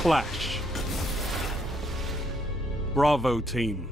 clash. Bravo team.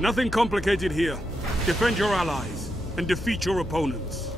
Nothing complicated here. Defend your allies and defeat your opponents.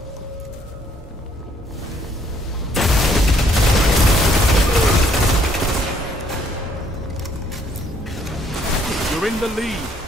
You're in the lead.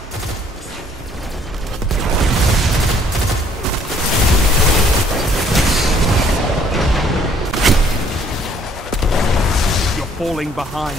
Falling behind.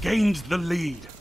Gained the lead.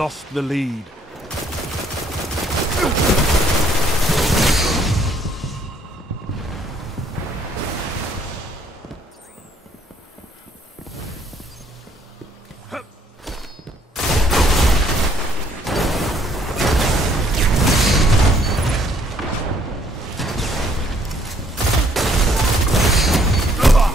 Lost the lead.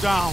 Down.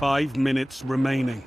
Five minutes remaining.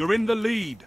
You're in the lead.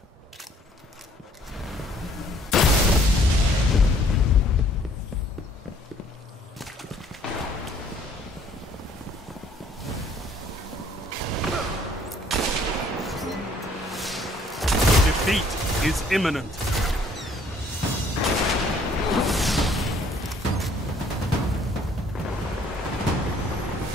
Defeat is imminent.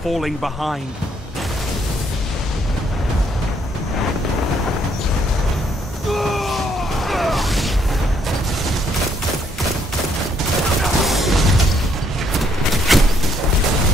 Falling behind.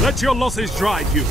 Let your losses drive you.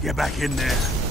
Get back in there.